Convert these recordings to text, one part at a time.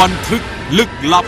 บันทึกลึกลับ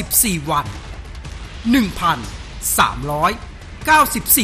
64 วัน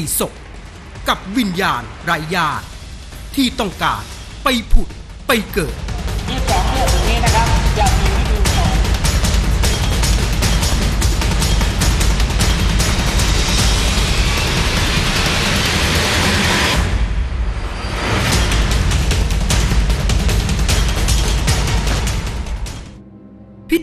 1,394 ศพ กับวิญญาณไร้ญาติที่ต้องการไปผุดไปเกิด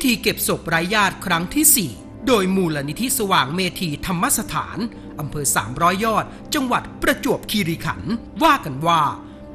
ธีเก็บศพไร้ญาติครั้งที่ 4 โดยมูลนิธิสว่างเมธีธรรมสถาน อำเภอ 300 ยอด จังหวัดประจวบคีรีขันธ์ว่ากันว่า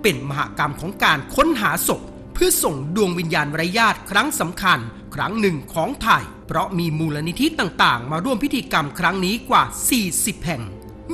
เป็นมหากรรมของการค้นหาศพ เพื่อส่งดวงวิญญาณไร้ญาติครั้งสำคัญ ครั้งหนึ่งของไทย เพราะมีมูลนิธิต่างๆ มาร่วมพิธีกรรมครั้งนี้กว่า 40 แห่ง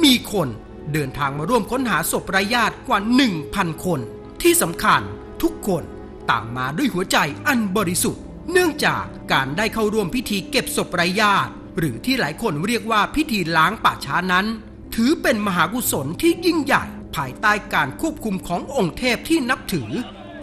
มีคนเดินทางมาร่วมค้นหาศพไร้ญาติกว่า 1,000 คน ที่สำคัญทุกคนต่างมาด้วยหัวใจอันบริสุทธิ์ เนื่องจากการได้เข้าร่วมพิธีเก็บศพไร้ญาติหรือที่หลายคนเรียกว่าพิธีล้างป่าช้านั้น ถือเป็นมหากุศลที่ยิ่งใหญ่ ภายใต้การควบคุมขององค์เทพที่นับถือ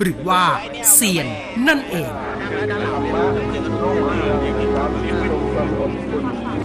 หรือว่าเซียนนั่นเอง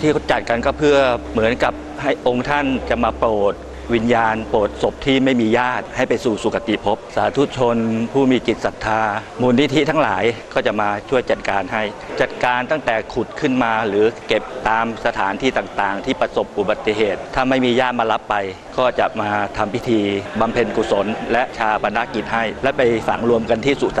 ที่เขาจัดกันก็เพื่อเหมือนกับให้องค์ท่านจะมาโปรด วิญญาณโปรดศพที่ไม่มีญาติให้ไปสู่สุคติภพสาธุชน ผู้มีจิตศรัทธา มูลนิธิทั้งหลายก็จะมาช่วยจัดการให้ จัดการตั้งแต่ขุดขึ้นมาหรือเก็บตามสถานที่ต่างๆ ที่ประสบอุบัติเหตุ ถ้าไม่มีญาติมารับไป ก็จะมาทำพิธีบำเพ็ญกุศล และชาปนกิจให้ และไปฝังรวมกันที่สุส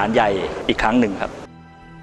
านใหญ่อีกครั้งหนึ่งครับ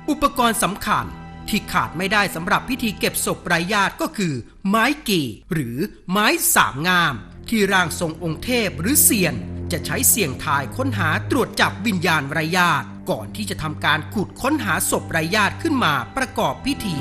อุปกรณ์สำคัญที่ขาดไม่ได้สำหรับพิธีเก็บศพไร้ญาติก็คือ ไม้กี่ หรือไม้สามงาม ที่ร่างทรงองค์เทพหรือเซียน จะใช้เสี่ยงทายค้นหาตรวจจับวิญญาณไรญาติ ก่อนที่จะทำการขุดค้นหาศพไรญาติขึ้นมาประกอบพิธี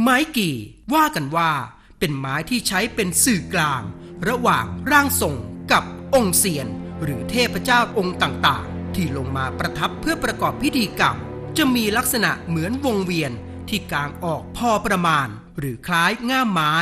ไม้กี่ว่ากันว่า เป็นไม้ที่ใช้เป็นสื่อกลาง ระหว่างร่างทรงกับองค์เซียน หรือเทพเจ้าองค์ต่างๆ ที่ลงมาประทับเพื่อประกอบพิธีกรรม จะมีลักษณะเหมือนวงเวียนที่กางออกพอประมาณ หรือคล้ายง่ามไม้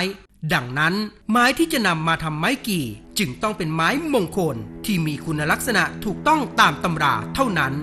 ดังนั้นไม้ที่จะนำมาทำไม้กี่จึงต้องเป็นไม้มงคลที่มีคุณลักษณะถูกต้องตามตำราเท่านั้น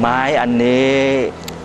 ไม้อันนี้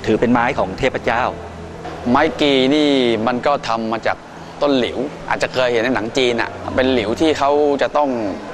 ถือเป็นไม้ของเทพเจ้า ไม้กีนี่มันก็ทำมาจากต้นหลิว อาจจะเคยเห็นในหนังจีนอะเป็นหลิวที่เขาจะต้อง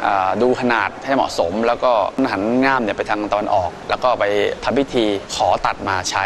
อดูขนาดให้เหมาะสม แล้วก็หันง่ามเนี่ยไปทางตะวันออก แล้วก็ไปทำพิธีขอตัดมาใช้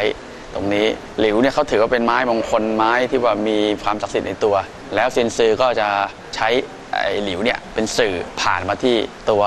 ตรงนี้หลิวเนี่ยเขาถือว่าเป็นไม้มงคลไม้ที่ว่ามีความศักดิ์สิทธิ์ในตัว แล้วเซียนซือก็จะใช้ไอ้หลิวเนี่ยเป็นสื่อผ่านมาที่ตัว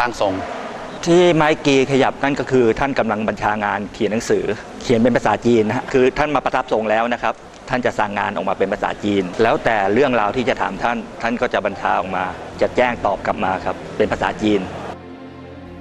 ร่างทรง ที่ไม้กีขยับนั่นก็คือท่านกำลังบัญชางานเขียนหนังสือ เขียนเป็นภาษาจีนนะฮะคือท่านมาประทับทรงแล้วนะครับท่านจะสั่งงานออกมาเป็นภาษาจีน แล้วแต่เรื่องราวที่จะถามท่าน ท่านก็จะบัญชาออกมา จะแจ้งตอบกลับมาครับ เป็นภาษาจีน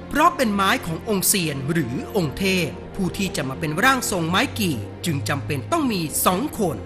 เพราะเป็นไม้ขององค์เซียนหรือองค์เทพ ผู้ที่จะมาเป็นร่างทรงไม้กี่ จึงจำเป็นต้องมีสองคน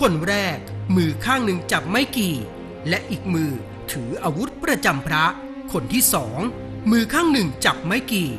คนแรก มือข้างหนึ่งจับไม้กี่ และอีกมือถืออาวุธประจำพระ คนที่สอง มือข้างหนึ่งจับไม้กี่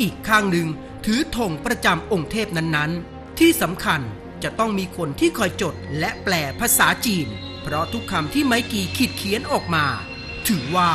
อีกข้างหนึ่งถือธงประจำองค์เทพนั้นๆ ที่สำคัญจะต้องมีคนที่คอยจดและแปลภาษาจีน เพราะทุกคำที่ไม้กี่ขีดเขียนออกมา ถือว่า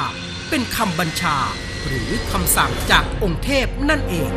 เป็นคำบัญชาหรือคำสั่งจากองค์เทพนั่นเอง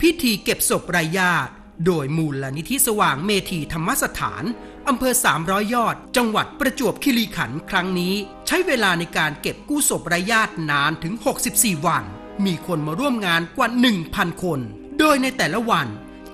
พิธีเก็บศพไร้ญาติ โดยมูลนิธิสว่างเมธีธรรมสถาน อำเภอ 300 ยอด จังหวัดประจวบคีรีขันธ์ครั้งนี้ ใช้เวลาในการเก็บกู้ศพไร้ญาตินานถึง 64 วัน มีคนมาร่วมงานกว่า 1,000 คน โดยในแต่ละวัน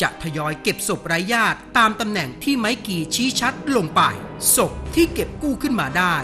จะทยอยเก็บศพไร้ญาติตามตำแหน่งที่ไม้กีชี้ชัดลงไป ศพที่เก็บกู้ขึ้นมาได้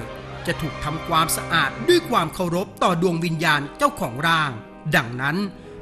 จะถูกทำความสะอาดด้วยความเคารพต่อดวงวิญญาณเจ้าของร่าง ดังนั้น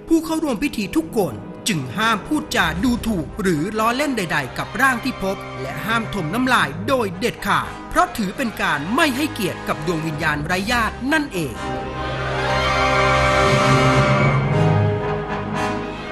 ผู้เข้าร่วมพิธีทุกคน จึงห้ามพูดจาดูถูกหรือล้อเล่นใด ๆ กับร่างที่พบ และห้ามถมน้ำลายโดยเด็ดขาด เพราะถือเป็นการไม่ให้เกียรติกับดวงวิญญาณไร้ญาตินั่นเอง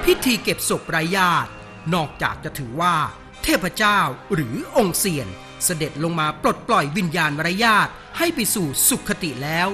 พิธีเก็บศพไร้ญาติ นอกจากจะถือว่า เทพเจ้าหรือองค์เซียน เสด็จลงมาปลดปล่อยวิญญาณมารยาทให้ไปสู่สุขติแล้ว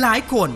หลายคน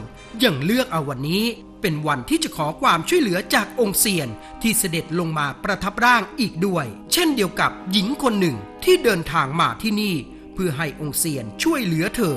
ยังเลือกเอาวันนี้ เป็นวันที่จะขอความช่วยเหลือจากองค์เซียนที่เสด็จลงมาประทับร่างอีกด้วย เช่นเดียวกับหญิงคนหนึ่งที่เดินทางมาที่นี่ เพื่อให้องค์เซียนช่วยเหลือเธอ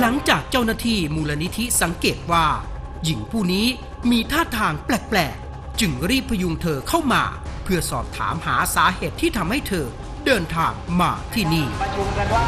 หลังจากเจ้าหน้าที่มูลนิธิสังเกตว่า หญิงผู้นี้มีท่าทางแปลกๆ จึงรีบพยุงเธอเข้ามา เพื่อสอบถามหาสาเหตุที่ทำให้เธอเดินทางมาที่นี่ประชุมกันว่า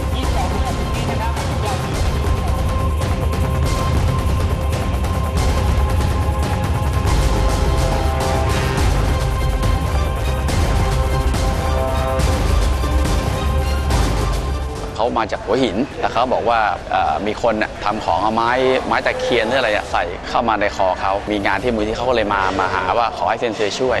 หัวหินแล้วเขาบอกว่าเอ่อมีคนน่ะทำของเอาไม้ไม้ตะเคียนหรืออะไรอะใส่เข้ามาในคอเขา มีงานที่มูลที่เขาก็เลยมามาหาว่าขอให้เซนเซช่วย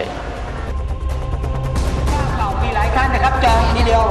เก่ามีหลายท่านนะครับจองทีเดียว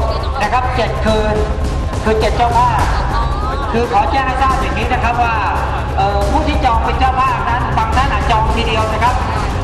นะครับเจ็ดคืนคือเจ็ดเจ้าภาพคือขอแจ้งให้ทราบอย่างนี้นะครับว่าเอ่อผู้ที่จองเป็นเจ้าภาพนั้นบางท่านอาจจองทีเดียวนะครับ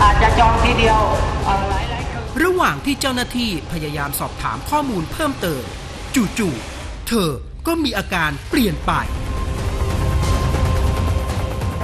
อาจจะจองทีเดียวเอ่อหลายหลายๆคืนระหว่างที่เจ้าหน้าที่พยายามสอบถามข้อมูลเพิ่มเติมจู่ๆเธอ ก็มีอาการเปลี่ยนไป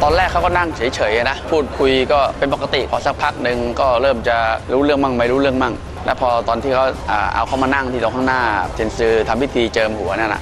ตอนแรกเขาก็นั่งเฉยๆนะ พูดคุยก็เป็นปกติ พอสักพักหนึ่งก็เริ่มจะรู้เรื่องมั่งไม่รู้เรื่องมั่ง แล้วพอตอนที่เขาอ่าเอาเขามานั่งที่ตรงข้างหน้าเจนซือทำพิธีเจิมหัวนั่นน่ะ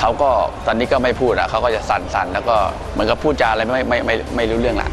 เขาก็ตอนนี้ก็ไม่พูดอะเขาก็จะสั่นๆ แล้วก็เหมือนกับพูดจาอะไรไม่ไม่ไม่ไม่รู้เรื่องละ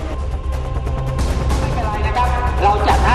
ไม่เป็นไรนะครับเราจัดให้นะ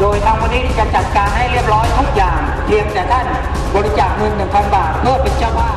โดยทางวันนี้จะจัดการให้เรียบร้อยทุกอย่าง เพียงแต่ท่านบริจาคเงิน1,000 บาทเพื่อเป็นเจ้าภาพ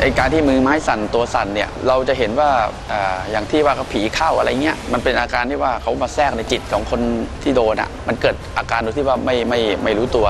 ไอการที่มือไม้สั่นตัวสั่นเนี่ยเราจะเห็นว่าอ่าอย่างที่ว่าเขาผีเข้าอะไรเงี้ยมันเป็นอาการที่ว่าเขามาแทรกในจิตของคนที่โดนอะมันเกิดอาการโดยที่ว่าไม่ไม่ไม่รู้ตัว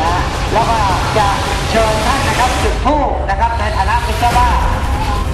นะแล้วก็จะเชิญท่านนะครับจุดธูปนะครับในฐานะเป็นเจ้าภาพ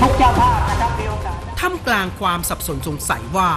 ทุกเจ้าภาพนะครับมีโอกาสท่ามกลางความสับสนสงสัยว่า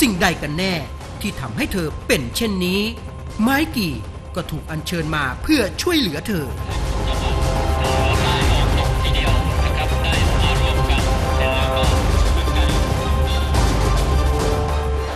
สิ่งใดกันแน่ที่ทำให้เธอเป็นเช่นนี้ ไม้กี่ก็ถูกอัญเชิญมาเพื่อช่วยเหลือเธอ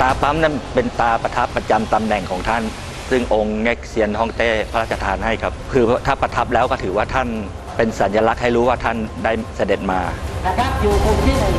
ตาปั๊มนั้นเป็นตาประทับประจำตำแหน่งของท่าน ซึ่งองค์เง็กเซียนฮ่องเต้พระราชทานให้ครับ คือถ้าประทับแล้วก็ถือว่าท่าน เป็นสัญลักษณ์ให้รู้ว่าท่านได้เสด็จมานะครับอยู่กลุ่มที่หนึ่ง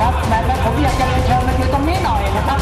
ครับแม่และผมอยากจะเรียนเชิญมาอยู่ตรงนี้หน่อยนะครับ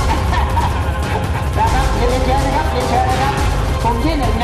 นะครับเรียนเชิญนะครับเรียนเชิญนะครับกลุ่มที่หนึ่ง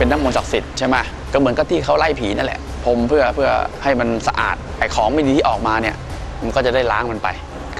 เป็นน้ำมนต์ศักดิ์สิทธิ์ใช่ไหมก็เหมือนกับที่เขาไล่ผีนั่นแหละพรมเพื่อเพื่อให้มันสะอาดไอ้ของไม่ดีที่ออกมาเนี่ยมันก็จะได้ล้างมันไป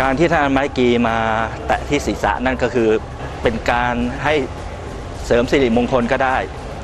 การที่ท่านไม้กีมาแตะที่ศีรษะนั่นก็คือเป็นการให้เสริมสิริมงคลก็ได้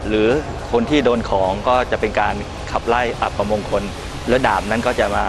หรือคนที่โดนของก็จะเป็นการขับไล่อัปมงคล แล้วดาบนั้นก็จะมา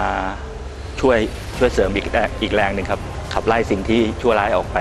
ช่วยช่วยเสริมอีกแรงอีกแรงหนึ่งครับ ขับไล่สิ่งที่ชั่วร้ายออกไป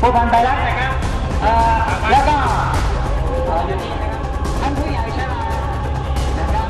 ผู้พันไปรักนะครับเอ่อ แล้วก็อยู่นี่นะครับท่านผู้ใหญ่ชรานะครับ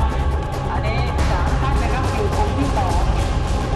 อันนี้สามท่านนะครับอยู่กลุ่มที่สอง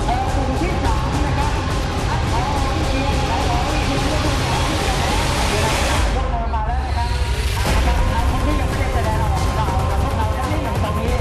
เออกลุ่มที่สามนะครับท่านขอวิเชียนขอวิเชียนยกมือมาอยู่ไหนครับยกมือมาแล้วนะครับนะครับเอาคนที่ยังไม่ได้แสดงออกเรากับพวกเราท่านนี้หนึ่งตรงนี้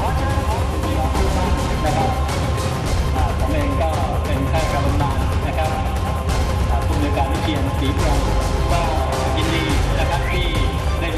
ขอเชิญขอวิเชียนยกมือมานะครับอ่าผมเองก็เป็นข้าราชการบำนาญนะครับอ่าผู้อำนวยการวิเชียนศรีพรหม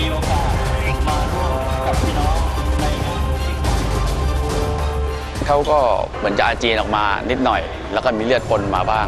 มีโอกาสมาร่วมกับพี่น้องในงานเขาก็เหมือนจะอาเจียนออกมานิดหน่อย แล้วก็มีเลือดปนมาบ้าง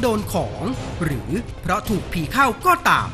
โดนของ หรือเพราะถูกผีเข้าก็ตาม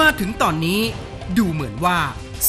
มาถึงตอนนี้ดูเหมือนว่า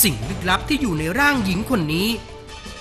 สิ่งลึกลับที่อยู่ในร่างหญิงคนนี้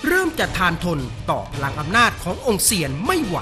เริ่มจะทานทนต่อพลังอำนาจขององค์เซียนไม่ไหว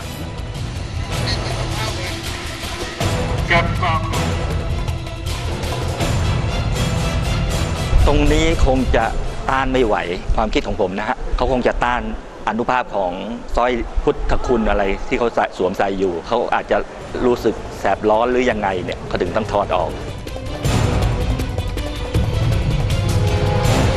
ตรงนี้คงจะต้านไม่ไหวความคิดของผมนะฮะเขาคงจะต้านอนุภาพของสร้อยพุทธคุณอะไรที่เขาสวมใส่อยู่ เขาอาจจะ รู้สึกแสบร้อนหรือยังไงเนี่ยเขาถึงต้องถอดออก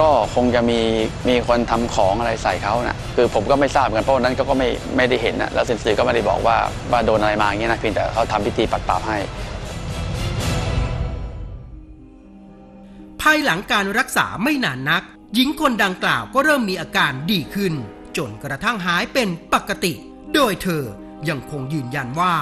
ก็คงจะมีมีคนทำของอะไรใส่เขานะคือผมก็ไม่ทราบกันเพราะนั้นเขาก็ไม่ไม่ได้เห็นนะแล้วเซนซีก็ไม่ได้บอกว่าว่าโดนอะไรมาอย่างเงี้ยนะเพียงแต่เขาทำพิธีปัดป่าให้ายหลังการรักษาไม่นานนัก หญิงคนดังกล่าวก็เริ่มมีอาการดีขึ้น จนกระทั่งหายเป็นปกติ โดยเธอยังคงยืนยันว่า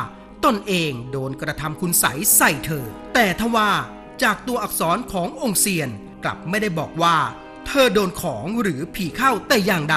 ตนเองโดนกระทำคุณใสใส่เธอ แต่ทว่าจากตัวอักษรขององค์เซียนกลับไม่ได้บอกว่า เธอโดนของหรือผีเข้าแต่อย่างใด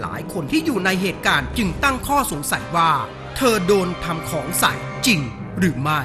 หลายคนที่อยู่ในเหตุการณ์จึงตั้งข้อสงสัยว่า เธอโดนทำของใส่จริงหรือไม่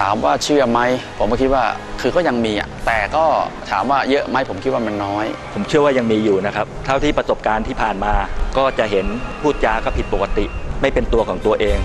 ถามว่าเชื่อไหมผมก็คิดว่าคือก็ยังมีอะแต่ก็ถามว่าเยอะไหมผมคิดว่ามันน้อย ผมเชื่อว่ายังมีอยู่นะครับ เท่าที่ประสบการณ์ที่ผ่านมา ก็จะเห็นพูดจาก็ผิดปกติ ไม่เป็นตัวของตัวเอง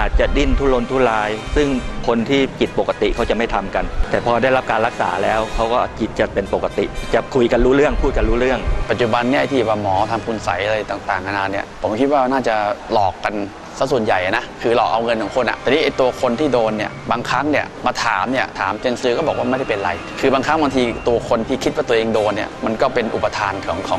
อาจจะดิ้นทุรนทุราย ซึ่งคนที่จิตปกติเขาจะไม่ทำกัน แต่พอได้รับการรักษาแล้วเขาก็จิตจะเป็นปกติ จะคุยกันรู้เรื่องพูดกันรู้เรื่อง ปัจจุบันเนี่ยที่ว่าหมอทำคุณใสยอะไรต่างๆนานาเนี่ยผมคิดว่าน่าจะหลอกกัน ซะส่วนใหญ่นะคือหลอกเอาเงินของคนอะแต่นี่ไอตัวคนที่โดนเนี่ยบางครั้งเนี่ยมาถามเนี่ยถามเจนซื้อก็บอกว่าไม่ได้เป็นไร คือบางครั้งบางทีตัวคนที่คิดว่าตัวเองโดนเนี่ยมันก็เป็นอุปทานของขอ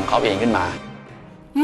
งเขาเองขึ้นมา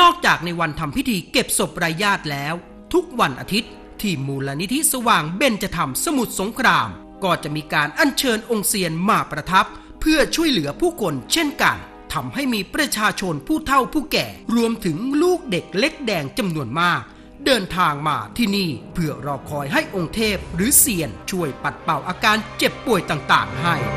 นอกจากในวันทำพิธีเก็บศพรายญาติแล้ว ทุกวันอาทิตย์ที่มูลนิธิสว่างเบญจธรรมสมุทรสงคราม ก็จะมีการอัญเชิญองค์เซียนมาประทับ เพื่อช่วยเหลือผู้คนเช่นกันทำให้มีประชาชนผู้เฒ่าผู้แก่ รวมถึงลูกเด็กเล็กแดงจำนวนมาก เดินทางมาที่นี่เพื่อรอคอยให้องค์เทพหรือเซียนช่วยปัดเป่าอาการเจ็บป่วยต่างๆให้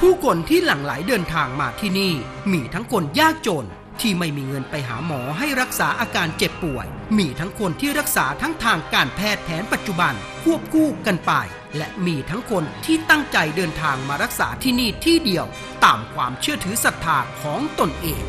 ผู้คนที่หลั่งไหลเดินทางมาที่นี่ มีทั้งคนยากจนที่ไม่มีเงินไปหาหมอให้รักษาอาการเจ็บป่วย มีทั้งคนที่รักษาทั้งทางการแพทย์แผนปัจจุบันควบคู่กันไป และมีทั้งคนที่ตั้งใจเดินทางมารักษาที่นี่ที่เดียว ตามความเชื่อถือศรัทธาของตนเอง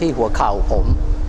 ที่หัวเข่าผม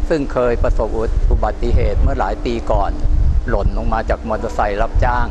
ซึ่งเคยประสบอุบัติเหตุเมื่อหลายปีก่อน หล่นลงมาจากมอเตอร์ไซค์รับจ้าง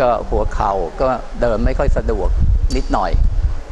ก็หัวเข่าก็เดินไม่ค่อยสะดวกนิดหน่อย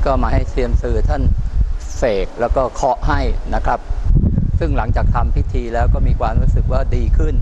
ก็มาให้เซียมซือท่านเสกแล้วก็เคาะให้นะครับ ซึ่งหลังจากทำพิธีแล้วก็มีความรู้สึกว่าดีขึ้น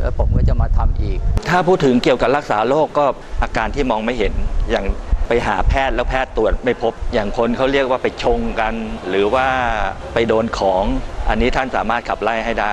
แล้วผมก็จะมาทำอีก ถ้าพูดถึงเกี่ยวกับรักษาโรคก็อาการที่มองไม่เห็นอย่าง ไปหาแพทย์แล้วแพทย์ตรวจไม่พบ อย่างคนเขาเรียกว่าไปชงกัน หรือว่าไปโดนของ อันนี้ท่านสามารถขับไล่ให้ได้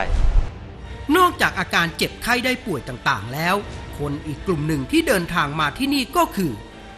นอกจากอาการเจ็บไข้ได้ป่วยต่างๆ แล้ว คนอีกกลุ่มหนึ่งที่เดินทางมาที่นี่ก็คือ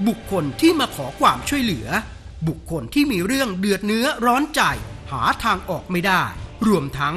บุคคลที่มาขอความช่วยเหลือ บุคคลที่มีเรื่องเดือดเนื้อร้อนใจ หาทางออกไม่ได้ รวมทั้ง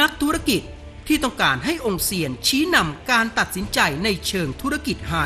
นักธุรกิจที่ต้องการให้องค์เซียนชี้นำการตัดสินใจในเชิงธุรกิจให้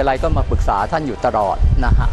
อะไรก็มาปรึกษาท่านอยู่ตลอดนะฮะ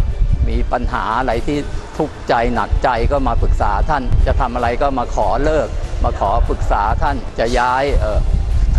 มีปัญหาอะไรที่ทุกข์ใจหนักใจก็มาปรึกษาท่าน จะทำอะไรก็มาขอเลิก มาขอปรึกษาท่านจะย้ายเอ่อ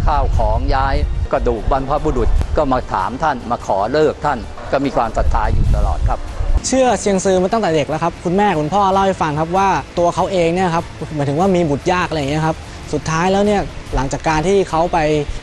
ข้าวของย้ายกระดูกบรรพบุรุษก็มาถามท่าน มาขอเลิกท่านก็มีความศรัทธาอยู่ตลอดครับ เชื่อเซียงซือมาตั้งแต่เด็กแล้วครับคุณแม่คุณพ่อเล่าให้ฟังครับว่าตัวเขาเองเนี่ยครับหมายถึงว่ามีบุตรยากอะไรอย่างเงี้ยครับ สุดท้ายแล้วเนี่ยหลังจากการที่เขาไป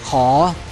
ขอ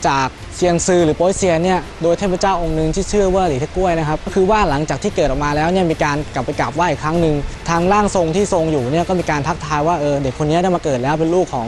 จากเซียงซือหรือโป้ยเซียนเนี่ยโดยเทพเจ้าองค์หนึ่งที่ชื่อว่าหลีเทกล้วยนะครับก็คือว่าหลังจากที่เกิดออกมาแล้วเนี่ยมีการกลับไปกราบไหว้อีกครั้งหนึ่งทางร่างทรงที่ทรงอยู่เนี่ยก็มีการทักทายว่าเออเด็กคนนี้ได้มาเกิดแล้วเป็นลูกของ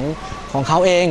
ของเขาเอง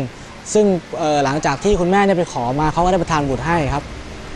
ซึ่งออหลังจากที่คุณแม่เนี่ยไปขอมาเขาก็ได้ประทานบุตรให้ครับ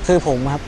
คือผมครับ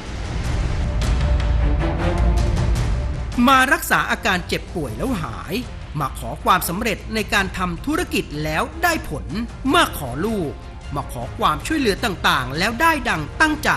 มารักษาอาการเจ็บป่วยแล้วหาย มาขอความสำเร็จในการทำธุรกิจแล้วได้ผล มาขอลูก มาขอความช่วยเหลือต่างๆ แล้วได้ดังตั้งใจ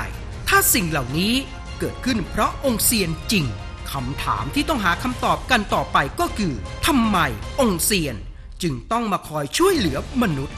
ถ้าสิ่งเหล่านี้เกิดขึ้นเพราะองค์เซียนจริงคำถามที่ต้องหาคำตอบกันต่อไปก็คือทำไมองค์เซียนจึงต้องมาคอยช่วยเหลือมนุษย์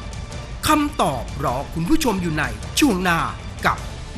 คำตอบรอคุณผู้ชมอยู่ในช่วงหน้ากับ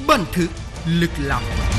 บันทึกลึกลับ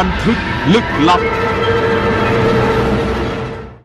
บันทึกลึกลับ